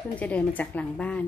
เพิ่งจะเดินมาจากหลังบ้าน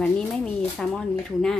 วันนี้ไม่มีแซลมอนมีทูน่า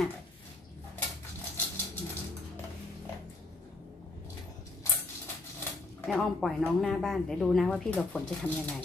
แม่อ้อมปล่อยน้องหน้าบ้านเดี๋ยวดูนะว่าพี่หลบฝนจะทำยังไง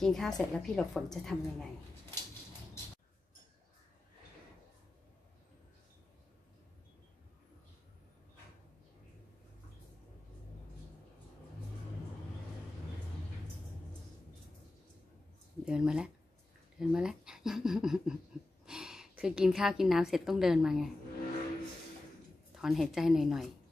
กินข้าวเสร็จแล้วพี่หลบฝนจะทำยังไง เดินมาแล้ว เดินมาแล้ว คือกินข้าวกินน้ำเสร็จต้องเดินมาไง ถอนหายใจหน่อยๆ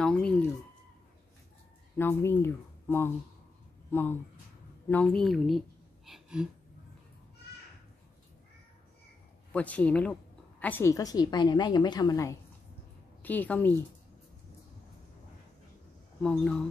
น้องวิ่งอยู่ น้องวิ่งอยู่ มอง มอง น้องวิ่งอยู่นี่ ปวดฉี่ไหมลูกอาฉี่ก็ฉี่ไปเนี่ยแม่ยังไม่ทำอะไร ที่ก็มี มองน้อง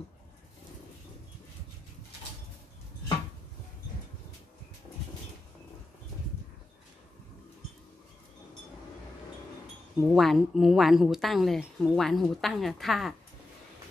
หมูหวานหมูหวานหูตั้งเลย หมูหวานหูตั้งอะท่า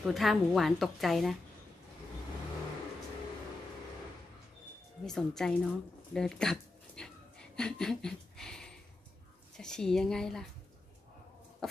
ดูท่าหมูหวานตกใจนะ ไม่สนใจน้องเดินกลับ จะฉี่ยังไงล่ะ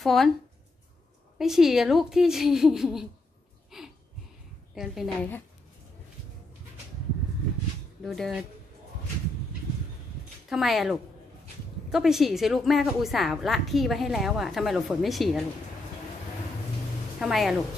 ฟอนไม่ฉี่ลูกที่ฉี่เดินไปไหนคะดูเดินทำไมอะลูก ก็ไปฉี่สิลูกแม่ก็อุตส่าห์ละที่ไว้ให้แล้วอะทำไมหลบฝนไม่ฉี่อะลูกทำไมอะลูก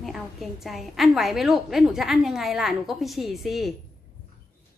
ไม่เอาเกรงใจ อั้นไหวไหมลูก แล้วหนูจะอั้นยังไงล่ะ หนูก็ไปฉี่สิ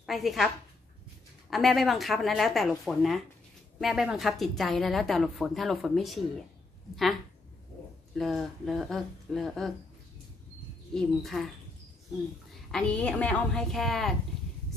ไปสิครับอะแม่ไม่บังคับนะแล้ว แต่หลบฝนนะ แม่ไม่บังคับจิตใจนะแล้วแต่หลบฝน ถ้าหลบฝนไม่ฉี่ฮะ เลอเลอเอิกเลอเอิกอิ่มค่ะ อืมอันนี้แม่อ้อมให้แค่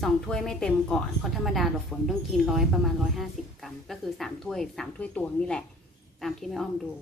สองถ้วยไม่เต็มก่อน เพราะธรรมดาหลบฝนต้องกินร้อยประมาณร้อยห้าสิบกรัม ก็คือสามถ้วยสามถ้วยตวงนี่แหละ ตามที่แม่อ้อมดู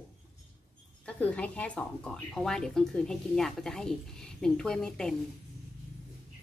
ก็คือให้แค่สองก่อน เพราะว่าเดี๋ยวกลางคืนให้กินยาก็จะให้อีกหนึ่งถ้วยไม่เต็ม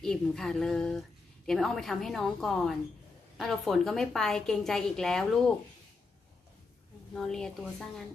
อิ่มค่ะเลอเดี๋ยวแม่อ้อมไปทำให้น้องก่อนแล้วหลบฝนก็ไม่ไปเกรงใจอีกแล้วลูก นอนเลียตัวซะงั้น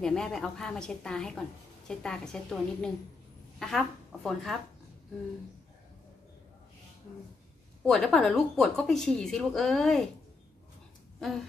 เดี๋ยวแม่ไปเอาผ้ามาเช็ดตาให้ก่อน เช็ดตากับเช็ดตัวนิดนึงนะครับ ฝนครับ อืม ปวดหรือเปล่าล่ะลูกปวดก็ไปฉี่สิลูกเอ้ยเออ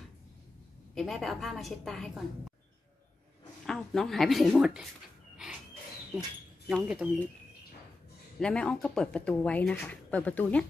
เดี๋ยวแม่ไปเอาผ้ามาเช็ดตาให้ก่อน เอ้าน้องหายไปไหนหมดน้องอยู่ตรงนี้ แล้วแม่อ้อมก็เปิดประตูไว้นะคะ เปิดประตูเนี้ย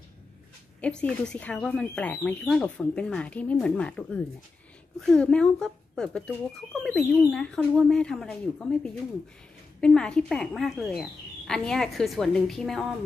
FC ดูสิคะว่ามันแปลกไหมที่ว่าหลบฝนเป็นหมาที่ไม่เหมือนหมาตัวอื่นน่ะก็คือแม่อ้อมก็เปิดประตูเขาก็ไม่ไปยุ่งนะเขารู้ว่าแม่ทำอะไรอยู่ก็ไม่ไปยุ่ง เป็นหมาที่แปลกมากเลยอะ อันนี้คือส่วนหนึ่งที่แม่อ้อม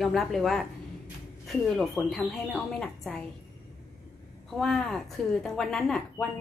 ยอมรับเลยว่า คือหลบฝนทำให้แม่อ้อมไม่หนักใจ เพราะว่าคือแต่วันนั้นอะวัน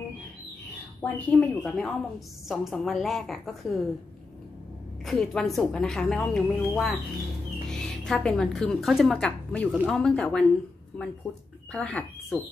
วันที่มาอยู่กับแม่อ้อมสองสองวันแรกอะก็คือ คือวันศุกร์นะคะแม่อ้อมยังไม่รู้ว่า ถ้าเป็นวันคือเขาจะมากลับมาอยู่กับแม่อ้อมตั้งแต่วันวันพุธพฤหัสศุกร์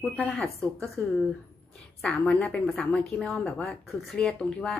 พุธพฤหัสศุกร์ก็คือสามวันน่ะเป็นสามวันที่แม่อ้อมแบบว่า คือเครียดตรงที่ว่า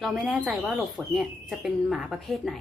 เราไม่แน่ใจว่าหลบฝนเนี่ยจะเป็นหมาประเภทไหน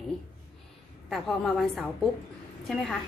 แต่พอมาวันเสาร์ปุ๊บ ใช่ไหมคะ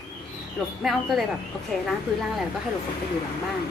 หลบแม่อ้อมก็เลยแบบโอเคล้างพื้นล้างอะไรแล้วก็ให้หลบฝนไปอยู่หลังบ้าน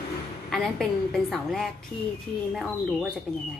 อันนั้นเป็นเป็นเสาแรกที่ที่แม่อ้อมดูว่าจะเป็นยังไง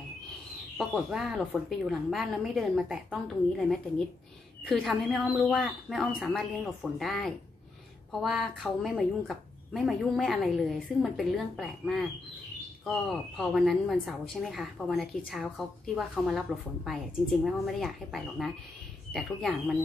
ปรากฏว่าหลบฝนไปอยู่หลังบ้านแล้วไม่เดินมาแตะต้องตรงนี้เลยแม้แต่นิด คือทำให้แม่อ้อมรู้ว่าแม่อ้อมสามารถเลี้ยงหลบฝนได้ เพราะว่าเขาไม่มายุ่งกับไม่มายุ่งไม่อะไรเลย ซึ่งมันเป็นเรื่องแปลกมาก ก็พอวันนั้นวันเสาร์ใช่ไหมคะพอวันอาทิตย์เช้าเขาที่ว่าเขามารับหลบฝนไปอะจริงๆแม่อ้อมไม่ได้อยากให้ไปหรอกนะ แต่ทุกอย่างมัน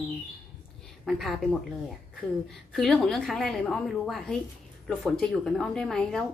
มันพาไปหมดเลยอะคือ คือเรื่องของเรื่องครั้งแรกเลยแม่อ้อมไม่รู้ว่าเฮ้ยหลบฝนจะอยู่กับแม่อ้อมได้ไหมแล้ว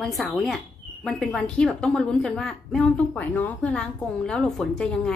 วันเสาร์เนี่ยมันเป็นวันที่แบบต้องมาลุ้นกันว่าแม่อ้อมต้องปล่อยน้องเพื่อล้างกรงแล้วหลบฝนจะยังไง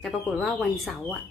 แต่ปรากฏว่าวันเสาร์อะ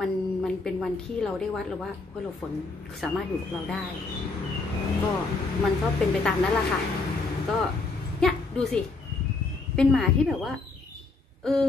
มันมันเป็นวันที่เราได้วัดแล้วว่าเพื่อหลบฝนสามารถอยู่กับเราได้ ก็มันก็เป็นไปตามนั้นแหละค่ะ ก็เนี่ยดูสิ เป็นหมาที่แบบว่า เออ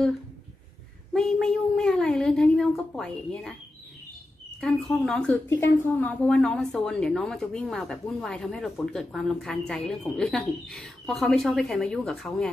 ไม่ไม่ยุ่งไม่อะไรเลยทั้งที่แม่อ้อมก็ปล่อยอย่างเงี้ยนะ การคล้องน้องคือที่การคล้องน้องเพราะว่าน้องมันโซนเดี๋ยวน้องมันจะวิ่งมาแบบวุ่นวายทำให้เราฝนเกิดความรำคาญใจเรื่องของเรื่องเพราะเขาไม่ชอบให้ใครมายุ่งกับเขาไง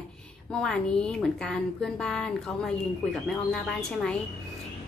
เมื่อวานนี้เหมือนกันเพื่อนบ้านเขามายืนคุยกับแม่อ้อมหน้าบ้านใช่ไหม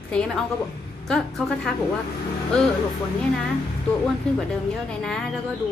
ทีนี้แม่อ้อมก็บอกก็เขาก็ทักบอกว่า เออหลบฝนเนี่ยนะ ตัวอ้วนขึ้นกว่าเดิมเยอะเลยนะ แล้วก็ดู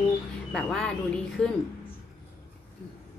แบบว่าดูดีขึ้น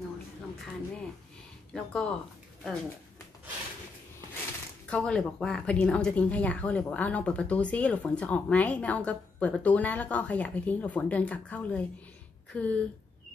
นอนรำคาญแม่ แล้วก็ เออ เขาก็เลยบอกว่าพอดีแม่ออมจะทิ้งขยะเขาเลยบอกว่าเอาลองเปิดประตูซิหลบฝนจะออกไหมแม่ออมก็เปิดประตูนะแล้วก็เอาขยะไปทิ้งหลบฝนเดินกลับเข้าเลย คือ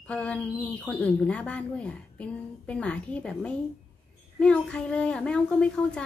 เพลินมีคนอื่นอยู่หน้าบ้านด้วยอะ เป็นเป็นหมาที่แบบไม่ไม่เอาใครเลยอะแม่ออมก็ไม่เข้าใจ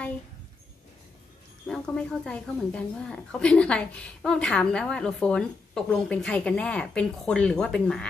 แม่ออมก็ไม่เข้าใจเขาเหมือนกันว่าเขาเป็นอะไรแม่ออมถามนะว่าหลบฝนตกลงเป็นใครกันแน่ เป็นคนหรือว่าเป็นหมา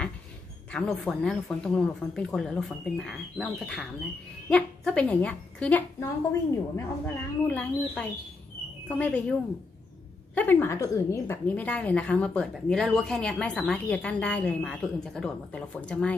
ถามหลบฝนนะหลบฝนตกลงหลบฝนเป็นคนหรือหลบฝนเป็นหมาแม่อ้อมก็ถามนะเนี่ยก็เป็นอย่างเงี้ยคือเนี่ยน้องก็วิ่งอยู่แม่อ้อมก็ล้างนู่นล้างนี่ไป ก็ไม่ไปยุ่ง ถ้าเป็นหมาตัวอื่นนี่แบบนี้ไม่ได้เลยนะคะ มาเปิดแบบนี้แล้วรั้วแค่เนี้ยไม่สามารถที่จะกั้นได้เลยหมาตัวอื่นจะกระโดดหมดแต่หละฝนจะไม่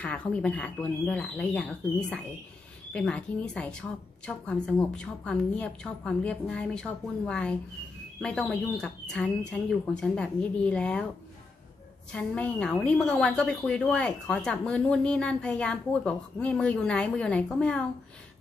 ขาเขามีปัญหาตัวนึงด้วยละและอีกอย่างก็คือนิสัยเป็นหมาที่นิสัยชอบชอบความสงบ ชอบความเงียบ ชอบความเรียบง่าย ไม่ชอบวุ่นวาย ไม่ต้องมายุ่งกับฉันฉันอยู่ของฉันแบบนี้ดีแล้ว ฉันไม่เหงา นี่เมื่อกลางวันก็ไปคุยด้วย ขอจับมือนู่นนี่นั่นพยายามพูดบอกนี่มืออยู่ไหนมืออยู่ไหนก็ไม่เอา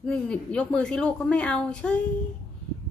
นี่ยกมือสิลูกก็ไม่เอาเฉย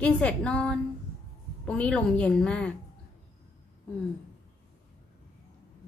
กินเสร็จนอน ตรงนี้ลมเย็นมาก อืม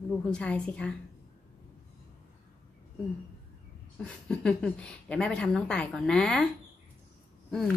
ดูคุณชายสิคะอืมเดี๋ยวแม่ไปทำน้องต่ายก่อนนะ อืม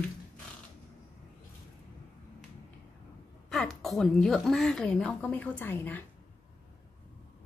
ผัดขนเยอะมากเลยแม่อ้อมก็ไม่เข้าใจนะ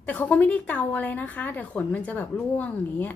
แต่เขาก็ไม่ได้เกาอะไรนะคะ แต่ขนมันจะแบบร่วงอย่างเงี้ย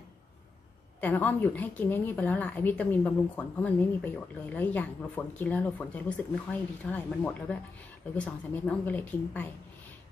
แต่แม่อ้อมหยุดให้กินไอ้นี่ไปแล้วล่ะไอวิตามินบำรุงขนเพราะมันไม่มีประโยชน์เลยแล้วอย่างเราฝนกินแล้วเราฝนจะรู้สึกไม่ค่อยดีเท่าไหร่มันหมดแล้วด้วยเหลยไปสองสามเม็ดแม่อ้อมก็เลยทิ้งไป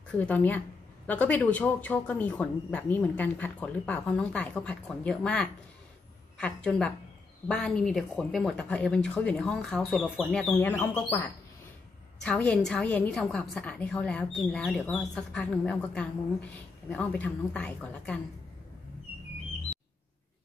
คือตอนเนี้ยเราก็ไปดูโชคโชคก็มีขนแบบนี้เหมือนกันผัดขนหรือเปล่าเพราะน้องต่ายก็ผัดขนเยอะมาก ผัดจนแบบบ้านนี่มีแต่ขนไปหมดแต่พอเอญเขาอยู่ในห้องเขาส่วนเราฝนเนี่ยตรงเนี้ยแม่อ้อมก็กวาด เช้าเย็นเช้าเย็นนี่ทำความสะอาดให้เขาแล้วกินแล้วเดี๋ยวก็สักพักหนึ่งแม่อ้อมก็กางมุ้งเดี๋ยวแม่อ้อมไปทำน้องต่ายก่อนละกัน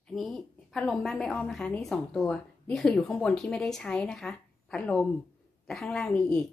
อันนี้พัดลมบ้านแม่อ้อมนะคะ นี่สองตัว นี่คืออยู่ข้างบนที่ไม่ได้ใช้นะคะ พัดลมแต่ข้างล่างมีอีก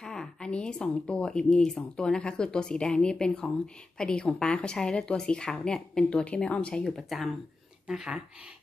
ค่ะ อันนี้สองตัวอีกมีอีกสองตัวนะคะ คือตัวสีแดงนี่เป็นของพอดีของป้าเขาใช้แล้วตัวสีขาวเนี่ยเป็นตัวที่แม่อ้อมใช้อยู่ประจำนะคะ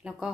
แล้วก็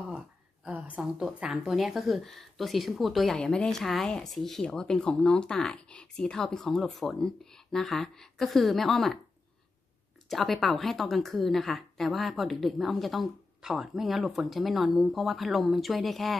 เอ่อสองตัวสามตัวเนี้ยก็คือตัวสีชมพูตัวใหญ่อะไม่ได้ใช้ สีเขียวเป็นของน้องต่าย สีเทาเป็นของหลบฝนนะคะ ก็คือแม่อ้อมอะจะเอาไปเป่าให้ตอนกลางคืนนะคะ แต่ว่าพอดึกๆแม่อ้อมจะต้องถอดไม่งั้นหลบฝนจะไม่นอนมุ้งเพราะว่าพัดลมมันช่วยได้แค่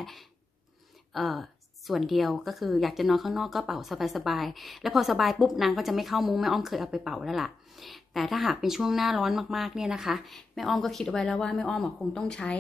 เอ่อส่วนเดียวก็คืออยากจะนอนข้างนอกก็เป่าสบายๆ แล้วพอสบายปุ๊บนางก็จะไม่เข้ามุ้งแม่อ้อมเคยเอาไปเป่าแล้วล่ะ แต่ถ้าหากเป็นช่วงหน้าร้อนมากๆเนี่ยนะคะแม่อ้อมก็คิดเอาไว้แล้วว่าแม่อ้อมอคงต้องใช้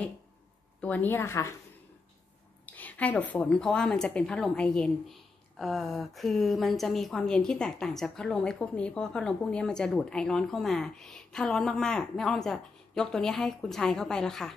ตัวนี้แหละค่ะ ให้หลบฝน เพราะว่ามันจะเป็นพัดลมไอเย็นเอ่อคือมันจะมีความเย็นที่แตกต่างจากพัดลมไอ้พวกนี้เพราะว่าพัดลมพวกนี้มันจะดูดไอร้อนเข้ามา ถ้าร้อนมากๆแม่อ้อมจะยกตัวนี้ให้คุณชายเข้าไปละค่ะ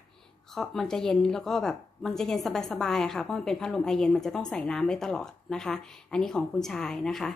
เขามันจะเย็นแล้วก็แบบมันจะเย็นสบายๆอะค่ะเพราะมันเป็นพัดลมไอเย็นมันจะต้องใส่น้ำไว้ตลอดนะคะ อันนี้ของคุณชายนะคะ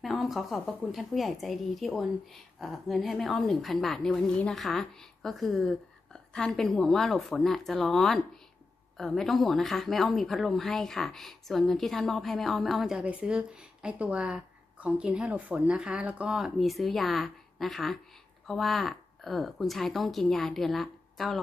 แม่อ้อมขอขอบพระคุณท่านผู้ใหญ่ใจดีที่โอนเออเงินให้แม่อ้อม 1,000 บาทในวันนี้นะคะ ก็คือ ท่านเป็นห่วงว่าหลบฝนอะจะร้อนเออไม่ต้องห่วงนะคะแม่อ้อมมีพัดลมให้ค่ะ ส่วนเงินที่ท่านมอบให้แม่อ้อมแม่อ้อมจะไปซื้อไอตัวของกินให้หลบฝนนะคะ แล้วก็มีซื้อยานะคะ เพราะว่าเออคุณชายต้องกินยาเดือนละ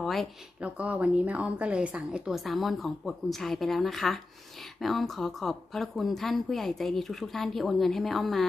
900 แล้วก็วันนี้แม่อ้อมก็เลยสั่งไอตัวแซลมอนของปรดคุณชายไปแล้วนะคะ แม่อ้อมขอขอบพระคุณท่านผู้ใหญ่ใจดีทุกๆท่านที่โอนเงินให้แม่อ้อมมา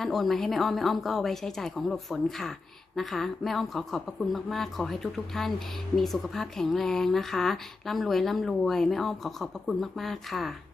ท่านโอนมาให้แม่อ้อมแม่อ้อมก็เอาไว้ใช้จ่ายของหลบฝนค่ะนะคะแม่อ้อมขอขอบพระคุณมากๆ ขอให้ทุกๆท่านมีสุขภาพแข็งแรงนะคะร่ำรวยร่ำรวยแม่อ้อมขอขอบพระคุณมากๆค่ะ